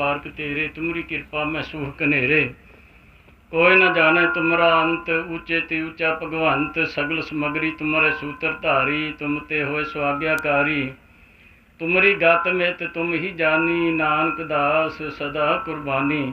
ਬਾਰਕ ਤੇਰੇ ਤੁਮਰੀ ਕਿਰਪਾ ਮੈਂ ਸੁਖ ਕਨੇਰੇ ਕੋਈ ਨਾ ਜਾਣੇ ਤੁਮਰਾ ਅੰਤ, ਉੱਚੇ ਤੇ ਉੱਚਾ ਭਗਵੰਤ, ਸਗਲ ਸਮਗਰੀ ਤੁਮਰੇ ਸੂਤਰ ਧਾਰੀ, ਤੁਮ ਤੇ ਹੋਏ ਸੁਆਗਿਆਕਾਰੀ। ਤੁਮਰੀ ਗਤ ਮਿਤ ਤੁਮ ਹੀ ਜਾਨੀ ਨਾਨਕ ਦਾਸ ਸਦਾ ਕੁਰਬਾਨੀ।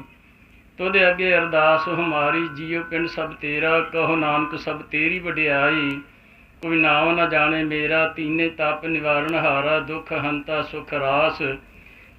ਤੋਦੇ ਅੱਗੇ ਅਰਦਾਸ ਹਮਾਰੀ, ਜੀਉ ਪਿੰਡ ਸਭ ਤੇਰਾ, ਕਹੋ ਨਾਨਕ ਸਭ ਤੇਰੀ ਵਡਿਆਈ। ਕੋਈ ਨਾਮ ਨਾ ਜਾਣੇ ਮੇਰਾ, ਤੀਨੇ ਤਪ ਨਿਵਾਰਨ ਹਾਰਾ, ਦੁਖ ਹੰਤਾ ਸੁਖ ਰਾਸ।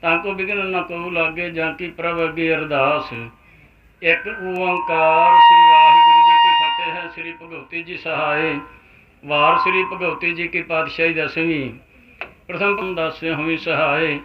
ਤਾਂ ਕੋ ਬਿਗਨ ਨਾ ਕੋ ਲਾਗੇ ਜਾਂ ਕੀ ਪ੍ਰਭ ਅਗੇ ਅਰਦਾਸ। ਇੱਕ ਓੰਕਾਰ ਸ੍ਰੀ ਵਾਹਿਗੁਰੂ ਜੀ ਕੀ ਫਤਿਹ ਹੈ, ਸ੍ਰੀ ਭਗਵਤੀ ਜੀ ਸਹਾਏ। ਵਾਰ ਸ੍ਰੀ ਭਗਵਤੀ ਜੀ ਕੀ ਪਾਤਸ਼ਾਹੀ ਦਸਵੀਂ। ਪ੍ਰਥਮ ਪੰ ਦਸਵੇਂ ਹੋਈ ਸਹਾਏ।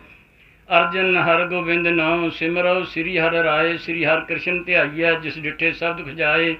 ਅਰਜਨ ਹਰ ਗੋਬਿੰਦ ਨਾਮ ਸਿਮਰੋ ਸ੍ਰੀ ਹਰਿ ਰਾਏ, ਸ੍ਰੀ ਹਰਿ ਕ੍ਰਿਸ਼ਨ ਧਿਆਈਐ, ਜਿਸ ਡਿਠੇ ਸ਼ਬਦ ਖਜਾਏ।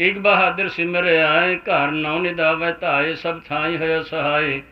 ਏਕ ਬਹਾਦਰ ਸਿਮਰ ਆਏ ਘਰ ਨੌ ਨਿਦਾਵੈ ਧਾਏ, ਸਭ ਥਾਈ ਹੋਇ ਸਹਾਏ।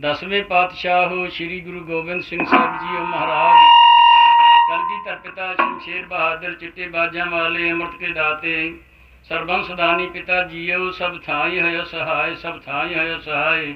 ਦਸਵੇਂ ਪਾਤਸ਼ਾਹ ਸ੍ਰੀ ਗੁਰੂ ਗੋਬਿੰਦ ਸਿੰਘ ਸਾਹਿਬ ਜੀ ਮਹਾਰਾਜ ਕਲਗੀ ਧਰਪਿਤਾ ਸ਼ਮਸ਼ੇਰ ਬਹਾਦਰ ਚਿੱਟੇ ਬਾਜਾਂ ਵਾਲੇ ਅੰਮ੍ਰਿਤ ਕੇ ਦਾਤੇ ਸਰਬੰ ਸਦਾਨੀ ਪਿਤਾ ਜੀਓ, ਸਭ ਥਾਈ ਹੋਇ ਸਹਾਏ ਸਭ ਥਾਈ ਹੋਇ ਸਹਾਏ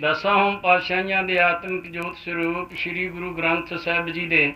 ਦਸਾਂ ਹੋਂ ਪਾਤਸ਼ਾਹੀਆਂ ਦੇ ਆਤਮਿਕ ਜੋਤ ਸਰੂਪ ਸ੍ਰੀ ਗੁਰੂ ਗ੍ਰੰਥ ਸਾਹਿਬ ਜੀ ਦੇ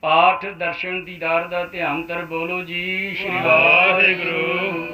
ਪਾਠ ਦਰਸ਼ਨ ਦੀਦਾਰ ਦਾ ਧਿਆਨ ਤਰ ਬੋਲੋ ਜੀ, ਸ੍ਰੀ ਵਾਹਿਗੁਰੂ।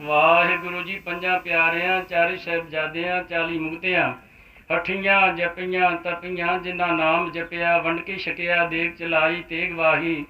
ਵਾਹਿਗੁਰੂ ਜੀ, ਪੰਜਾਂ ਪਿਆਰਿਆਂ, ਚਾਰੇ ਸਾਹਿਬਜ਼ਾਦਿਆਂ, ਚਾਲੀ ਮੁਕਤਿਆਂ ਹਠੀਆਂ ਜਪੀਆਂ ਤਪੀਆਂ ਜਿਨ੍ਹਾਂ ਨਾਮ ਜਪਿਆ ਵੰਡ ਕੇ ਛਕਿਆ ਦੇਖ ਚਲਾਈ ਤੇਗ ਵਾਹੀ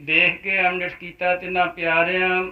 ਦੇਖ ਕੇ ਅੰਡਿਤ ਕੀਤਾ ਤਿਨਾਂ ਪਿਆਰਿਆਂ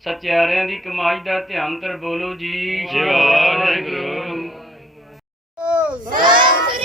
ਸਚਿਆਰਿਆਂ ਦੀ ਕਮਾਈ ਦਾ ਧਿਆਨ ਤਰ ਬੋਲੋ ਜੀ। ਵਾਹਿਗੁਰੂ। ਸਤਿ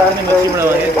Saan yung magsimula ulit?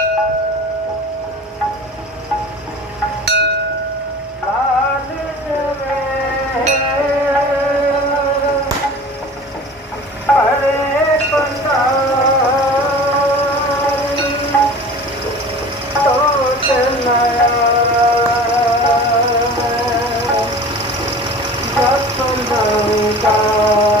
Just a mountain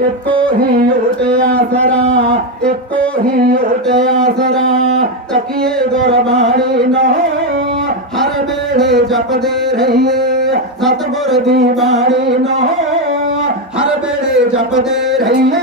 ਇੱਕੋ ਹੀ ਉਟਿਆ ਸਰਾ, ਇੱਕੋ ਹੀ ਓਟਿਆ ਸਰਾ। ਤਕੀਏ ਗੁਰਬਾਣੀ ਨਾ ਹਰ ਵੇਲੇ ਜਪਦੇ ਰਹੀਏ। ਸਤਿਗੁਰ ਦੀ ਬਾਣੀ ਨਾ ਹਰ ਵੇਲੇ ਜਪਦੇ ਰਹੀਏ।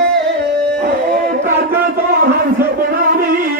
ਕੱਜ ਤੋਂ ਹੰਸ ਬਣਾਵੀ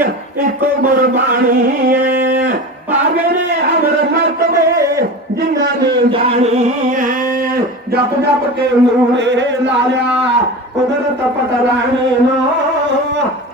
ਇੱਕੋ ਗੁਰਬਾਣੀ ਹੈ। ਪਾਗੇ ਨੇ ਅਮਰ ਮਰਤਬੇ ਜਿਨ੍ਹਾਂ ਨੇ ਜਾਣੀ ਹੈ। ਜਪ ਜਪ ਕੇ ਮੂਲੇ ਲਾ ਲਿਆ। ਕੁਦਰਤ ਪਟਰਾਣੇ ਨਾ,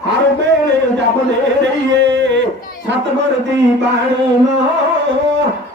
ਹਰ ਵੇਲੇ ਜਪਦੇ ਰਹੀਏ। ਸਤਿਗੁਰ ਦੀ ਬਾਣੀ ਨਾ,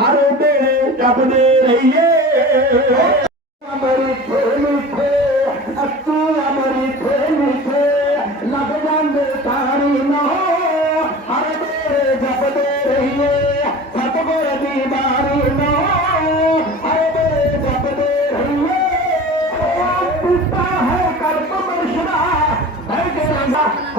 ਹਰ ਵੇਲੇ ਜਪਦੇ ਰਹੀਏ। ਅਮਰੀ ਥੇ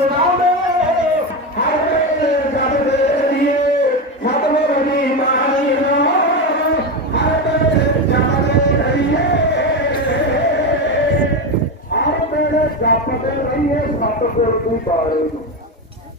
ਜਪਦੇ ਰਹੀਏ। ਸਤਿਗੁਰ ਦੀ ਬਾਣੀ ਨੂੰ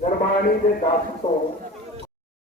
ਗੁਰਬਾਣੀ ਦੇ ਦਸ ਤੋਂ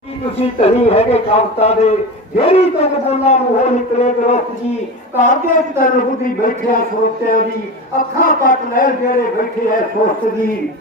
ਤੁਸੀਂ ਧਨੀ ਹੈਗੇ ਕਵਤਾ ਦੇ, ਜਿਹੜੀ ਤੱਕ ਬੋਲਾਂ ਨੂੰ ਹੋ ਨਿਕਲੇ ਗ੍ਰਸਤ ਜੀ ਕਾਗੇ ਚ ਤਨ ਬੁੱਧੀ ਬੈਠਿਆ ਸੋਚਿਆ ਦੀ, ਅੱਖਾਂ ਪੱਟ ਲੈ ਜਿਹੜੇ ਬੈਠੇ ਐ ਸੋਚ ਦੀ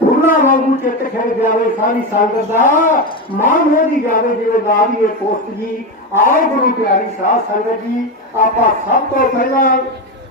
ਫੁੱਲਾਂ ਵਾਂਗੂ ਚਿੱਤ ਖਿੜ ਜਾਵੇ ਸਾਰੀ ਸੰਗਤ ਦਾ। ਮਾਨ ਹੋ ਦੀ ਜਾਵੇ ਜਿਵੇਂ ਲਾਦੀ ਪੋਸਟ ਜੀ। ਆਓ ਗੁਰੂ ਪਿਆਰੀ ਸਾਧ ਸੰਗਤ ਜੀ, ਆਪਾਂ ਸਭ ਤੋਂ ਪਹਿਲਾਂ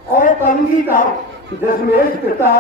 ਉਹ ਕਲਗੀ ਦਾ ਦਸ਼ਮੇਸ਼ ਪਿਤਾ,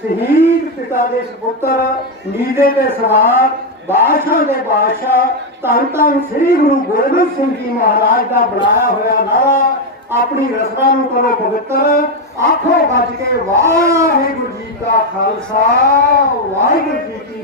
ਸ਼ਹੀਦ ਪਿਤਾ ਦੇ ਸੁਪੁੱਤਰ ਨੀਲੇ ਦੇ ਸਵਾਰ ਬਾਦਸ਼ਾਹ ਦੇ ਬਾਦਸ਼ਾਹ, ਧੰਨ ਧੰਨ ਸ੍ਰੀ ਗੁਰੂ ਗੋਬਿੰਦ ਸਿੰਘ ਜੀ ਮਹਾਰਾਜ ਦਾ ਬਣਾਇਆ ਹੋਇਆ ਨਾਰਾ ਆਪਣੀ ਰਸਨਾ ਨੂੰ ਕਰੋ ਪਵਿੱਤਰ। ਆਖੋ ਗੱਜ ਕੇ ਵਾਹਿਗੁਰੂ ਜੀ ਕਾ ਖਾਲਸਾ।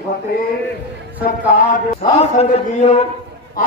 ਫਤਿਹ। ਸਰਕਾਰ ਸਾਧ ਸੰਗਤ ਜੀਓ,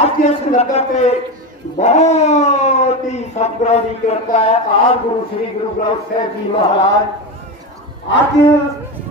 ਅੱਜ ਇਸ ਨਗਰ ਤੇ ਬਹੁਤ ਹੀ ਸਤਿਗੁਰਾਂ ਦੀ ਕਿਰਪਾ ਹੈ। ਆਪ ਗੁਰੂ ਸ੍ਰੀ ਗੁਰੂ ਗ੍ਰੰਥ ਸਾਹਿਬ ਜੀ ਮਹਾਰਾਜ, ਅੱਜ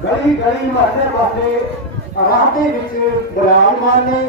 ਗਲੀ ਗਲੀ ਮਹੱਲੇ ਵਾਲੇ ਰਾਹ ਵਿੱਚ ਬਿਰਾਜਮਾਨ ਨੇ,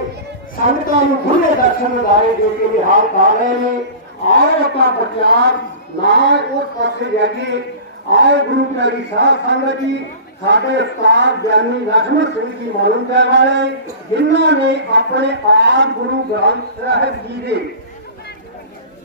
ਸੰਗਤਾਂ ਨੂੰ ਖੁੱਲੇ ਦਰਸ਼ਨ ਲਾਏ ਦੇ ਕੇ ਵਿਹਾਰ ਪਾ ਰਹੇ ਨੇ। ਆਓ ਆਪਾਂ ਪ੍ਰਚਾਰ, ਨਾ ਉਸ ਪਾਸੇ ਜਾਈਏ। ਆਓ ਗੁਰੂ ਪਿਆਰੀ ਸਾਧ ਸੰਗਤ ਜੀ ਸਾਡੇ ਉਸਤਾਦ ਗਿਆਨੀ ਲਖਮਣ ਸਿੰਘ ਜੀ ਮੌਲੂਦਾ ਵਾਲੇ, ਜਿਨ੍ਹਾਂ ਨੇ ਆਪਣੇ ਆਪ ਗੁਰੂ ਗ੍ਰੰਥ ਸਾਹਿਬ ਜੀ ਦੇ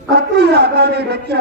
ਕੱਤੀ ਰਾਗਾਂ ਦੇ ਵਿੱਚ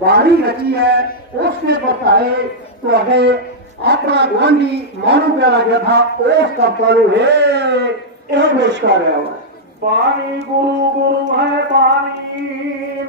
ਬਾਣੀ ਰਚੀ ਹੈ, ਉਸ ਨੇ ਬਤਾਏ ਤੁਹਾਡੇ ਆਪਣਾ ਗੁਆਂਢੀ ਮਾਨੂ ਪਿਆਰਾ ਜਥਾ ਉਸ ਕਪੜਾ ਨੂੰ ਹੈ, ਇਹ ਪੇਸ਼ ਕਰ ਰਿਹਾ ਹੈ। ਪਾਣੀ ਗੁਰੂ ਗੁਰੂ ਹੈ ਪਾਣੀ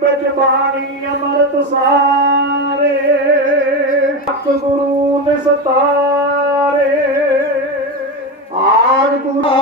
ਵਿੱਚ ਬਾਣੀ ਅੰਮ੍ਰਿਤ ਸਾਰੇ। ਹੱਕ ਗੁਰੂ ਨਿਸਤਾਰੇ ਆਜ ਗੁਰਾ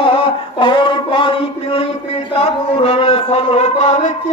ਔਰ ਪਾਣੀ ਪੀਣੀ ਪੀਤਾ ਗੁਰੂ ਸਲੋਕਾ ਵਿੱਚ।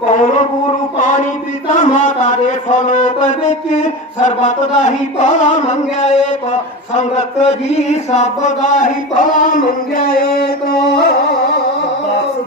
ਕੌਣ ਗੁਰੂ ਪਾਣੀ ਪੀਤਾ ਮਾਤਾ ਦੇ ਸਲੋਕ ਵਿੱਚ? ਸਰਬਤ ਦਾ ਹੀ ਭਲਾ ਮੰਗਿਆ ਏਕ, ਸੰਗਤ ਜੀ ਸਭ ਦਾ ਹੀ ਭਲਾ ਮੰਗਿਆ ਏਕ।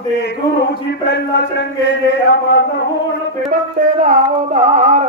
ਦੇ ਗੁਰੂ ਜੀ ਪਹਿਲਾਂ ਚੰਗੇ ਜੇ ਅਮਨ ਹੋਣ ਤੇ ਬੰਦੇ ਦਾ ਉਧਾਰ।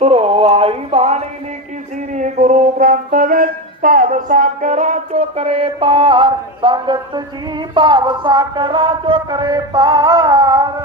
ਤੁਰੋ ਆਈ ਬਾਣੀ ਲਿਖੀ ਸ੍ਰੀ ਗੁਰੂ ਗ੍ਰੰਥ ਵਿੱਚ। ਭਾਵ ਸਾਗਰਾਂ ਚੋ ਕਰੇ ਪਾਰ, ਸੰਗਤ ਜੀ ਭਾਵ ਸਾਗਰਾਂ ਚੋ ਕਰੇ ਪਾਰ।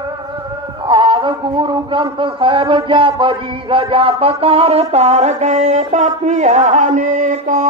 ਆਦ ਗੁਰੂ ਗ੍ਰੰਥ ਸਾਹਿਬ ਜਪ ਜੀ ਰਜਾ ਬਕਾਰ ਤਾਰ ਗਏ ਪਾਪੀਆਂ ਨੇ ਕਾ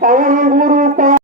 ਕੌਣ ਗੁਰੂ ਕਾ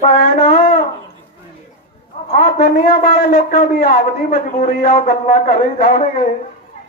ਭੈਣ ਦੁਨੀਆ ਵਾਲੇ ਲੋਕਾਂ ਦੀ ਆਪਦੀ ਮਜਬੂਰੀ ਆ, ਉਹ ਗੱਲਾਂ ਕਰੀ ਜਾਣਗੇ।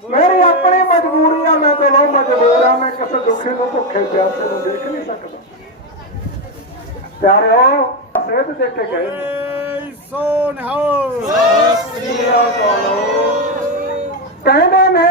ਮੇਰੀ ਆਪਣੀ ਮਜਬੂਰੀ ਆ, ਮੈਂ ਚਲੋ ਮਜਬੂਰ ਆ, ਮੈਂ ਕਿਸੇ ਦੁੱਖੀ ਨੂੰ ਭੁੱਖੇ ਪਿਆਸੇ ਨੂੰ ਦੇਖ ਨਹੀਂ ਸਕਦਾ। ਪਿਆਰਿਓ ਸੇਧ ਦੇ ਕੇ ਗਏ ਨੇ। ਸੋ ਨਿਹਾਲ ਕਹਿੰਦੇ ਨੇ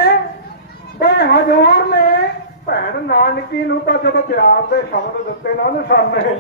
ਤੇ ਹਜ਼ੂਰ ਨੇ, ਭੈਣ ਨਾਨਕੀ ਨੂੰ ਤਾਂ ਜਦੋਂ ਪਿਆਰ ਦੇ ਸ਼ਬਦ ਦਿੱਤੇ ਨਾ, ਨਿਸ਼ਾਨੇ।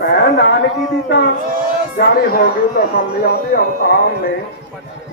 ਭੈਣ ਨਾਨਕੀ ਦੀ ਤਾਂ ਜਾਣੀ ਹੋ ਗਈ ਤਾਂ ਸਮਝ ਆਉਂਦੀ, ਅਵਤਾਰ ਨੇ।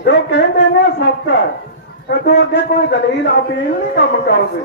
ਜੋ ਕਹਿੰਦੇ ਨੇ ਸੱਚ ਹੈ ਇਹ ਤੋਂ ਅੱਗੇ ਕੋਈ ਦਲੀਲ, ਅਪੀਲ ਨਹੀਂ ਕੰਮ ਕਰਦੇ।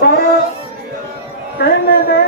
ਪਰ ਕਹਿੰਦੇ ਨੇ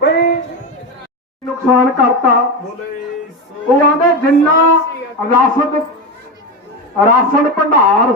ਬਈ ਨੁਕਸਾਨ ਕਰਤਾ। ਉਹ ਆਂਦੇ ਜਿੰਨਾ ਰਾਸ਼ਤ ਰਾਸ਼ਨ ਭੰਡਾਰ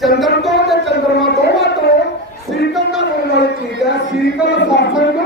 ਚੰਦਰ ਤੋਂ ਤੇ ਚੰਦਰਮਾ ਦੋਵਾਂ ਤੋਂ ਸਿਰਕਲ ਦਾ ਹੋਣ ਵਾਲੀ ਚੀਜ਼ ਹੈ ਸਿਰਕਲ ਸਾਸਨ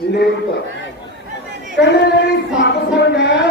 ਦਾ ਨਿਰੁੱਤ ਕਹਿੰਦੇ ਜਿਹੜੀ ਸੱਤ ਸੰਗ ਹੈ।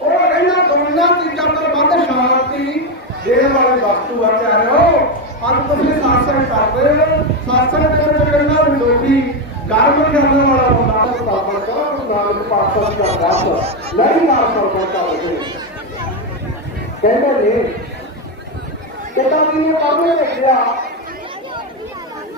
ਉਹ ਇਹਨਾਂ ਦੋਨਾਂ ਚੀਜ਼ਾਂ ਤੋਂ ਵੱਧ ਸ਼ਾਂਤੀ ਦੇਣ ਵਾਲੀ ਵਸਤੂ ਆ ਪਿਆਰਿਓ ਅੱਜ ਤੁਸੀਂ ਸਾਸਨ ਕਰਦੇ। ਹੋ ਸਾਸਨ ਕਰਨ ਕਰਨਾ ਵਿਰੋਧੀ ਗਰਮ ਕਰਨ ਵਾਲਾ ਬੰਦਾ ਸਤਾਪਰ ਕਰ ਨਾਨਕ ਪਾਤਸ਼ਾਹ ਦਾ ਨਹੀਂ ਮਾਰ ਸਕਦਾ ਚਾਹੇ ਕਹਿੰਦੇ ਨੇ ਪਿਤਾ ਜੀ ਨੇ ਪਾਵੇ ਰੱਖਿਆ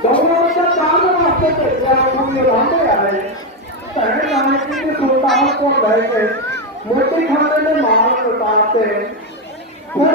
ਦੋਨੋਂ ਦਾ ਕਾਮ ਵਾਸਤੇ ਭੇਜਿਆ ਉਹਨਾਂ ਨੇ ਰਾਂਦੇ ਆਏ ਧਰਮ ਨਾਨਕ ਜੀ ਦੇ ਸੁਲਤਾਨ ਕੋਲ ਬਹਿ ਕੇ ਮੋਟੀ ਖਾਣੇ ਦੇ ਮਾਲ ਉਤਾਰਤੇ ਫਿਰ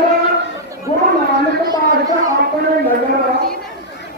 ਗੁਰੂ ਨਾਨਕ ਪਾਤਸ਼ਾਹ ਆਪਣੇ ਨਗਰ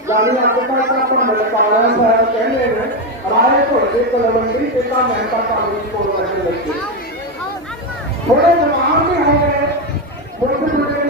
ਜਾਨੀ ਅੱਜ ਤੱਕ ਆਪਾਂ ਸਾਹਿਬ ਕਹਿੰਦੇ ਨੇ ਰਾਏ ਘੋੜੇ ਕਲਵੰਡੀ ਪਿਤਾ ਮਹਿਤਾ ਕਾਲੀ ਕੋਲ ਰਹਿ ਥੋੜੇ ਜਵਾਨ ਵੀ ਹੋ ਗਏ ਮੁੱਢ ਸੁਣਦੇ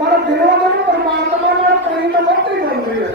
ਪਰ ਦਿਲੋਂ ਦੇ ਪਰਮਾਤਮਾ ਨਾਲ ਕਈ ਤਾਂ ਵੱਧੀ ਜਾਂਦੀ ਹੈ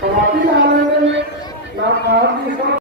ਸਮਾਧੀ ਲਾ ਲੈਂਦੇ ਨੇ ਨਾ ਆਪ ਦੀ ਸਭ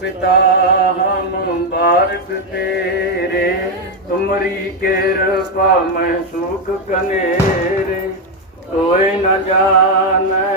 पिता हम बारक तेरे तुमरी कृपा में सुख कनेरे कोई न जाने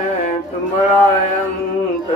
तुमरा अंत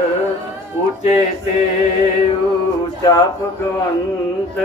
ऊंचे ते ऊंचा भगवंत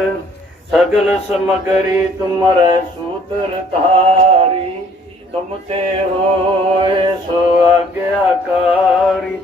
सगल समगरी तुमरे सूत्र धारी तुम ते होए सो आज्ञाकारी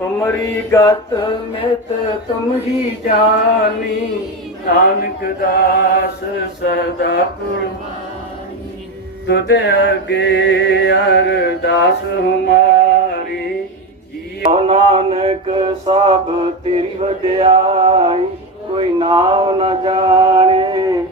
ਤੁਮਰੀ ਗਤ ਮਿਤ ਤੁਮ ਹੀ ਜਾਣੀ ਨਾਨਕ ਦਾਸ ਸਦਾ ਕੁਰਬਾਨੀ। ਤੁਧ ਅਗੇ ਅਰਦਾਸ ਹਮਾਰੀ, ਜੀਉ ਨਾਨਕ ਸਭ ਤੇਰੀ ਵਡਿਆਈ, ਕੋਈ ਨਾਮ ਨਾ ਜਾਣੇ।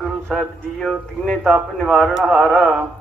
ਗੁਰੂ ਸਾਹਿਬ ਜੀਓ, ਤੀਨੇ ਤਪ ਨਿਵਾਰਣ ਹਾਰਾ।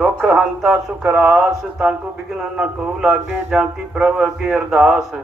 ਦੁੱਖ, ਹੰਤਾ, ਸੁਖ, ਰਾਸ ਤਾਂ ਕੋ ਬਿਗਨ ਨ ਕੋ ਲਾਗੇ, ਜਾਂ ਕੀ ਪ੍ਰਭ ਅਗੇ ਅਰਦਾਸ।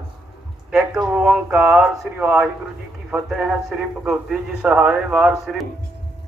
ਇੱਕ ਓੰਕਾਰ, ਸ੍ਰੀ ਵਾਹਿਗੁਰੂ ਜੀ ਕੀ ਫਤਿਹ ਹੈ। ਸ੍ਰੀ ਭਗਵਤੀ ਜੀ ਸਹਾਇ ਵਾਰ ਸ੍ਰੀ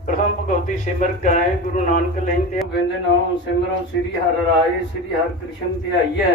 ਪ੍ਰਥਮ ਭਗਵਤੀ ਸਿਮਰ ਕਰੇ ਗੁਰੂ ਨਾਨਕ ਲੈਂਦੇ ਬਿੰਦ ਨਾਮ ਸਿਮਰੋ, ਸ੍ਰੀ ਹਰਿ ਰਾਏ, ਸ੍ਰੀ ਹਰਿ ਕ੍ਰਿਸ਼ਨ ਧਿਆਈਐ।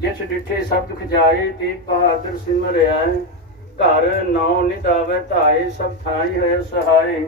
ਜਿਸ ਡਿਠੇ ਸਭ ਦੁਖ ਜਾਏ ਤੇ ਬਹਾਦਰ ਸਿਮਰਿਆ ਘਰ ਨੌ ਨਿਦਾਵੇ ਧਾਏ, ਸਭ ਥਾਈ ਹੈ ਸਹਾਏ।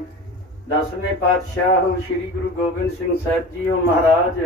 ਦਸਵੇਂ ਪਾਤਸ਼ਾਹ ਸ੍ਰੀ ਗੁਰੂ ਗੋਬਿੰਦ ਸਿੰਘ ਸਾਹਿਬ ਜੀ ਉਹ ਮਹਾਰਾਜ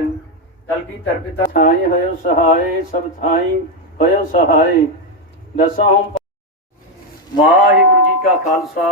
ਕਲਗੀ ਪਿਤਾ ਥਾਈ ਹੋਇਓ ਸਹਾਏ ਸਭ ਥਾਈ ਹੋਇਓ ਸਹਾਏ ਦਸਾਂ ਵਾਹਿਗੁਰੂ ਜੀ ਕਾ ਖਾਲਸਾ,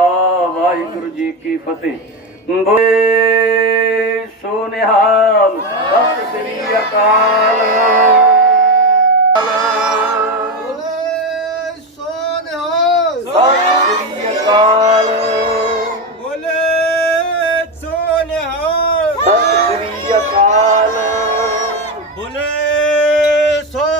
ਵਾਹਿਗੁਰੂ ਜੀ ਕੀ ਫਤਿਹ। ਬੋਲੇ ਸੋ ਸਤਿ ਸ੍ਰੀ ਅਕਾਲ।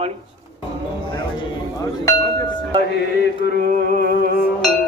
ਪਾਣੀ ਪਾਣੀ ਵਾਹਿਗੁਰੂ।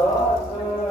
Sasa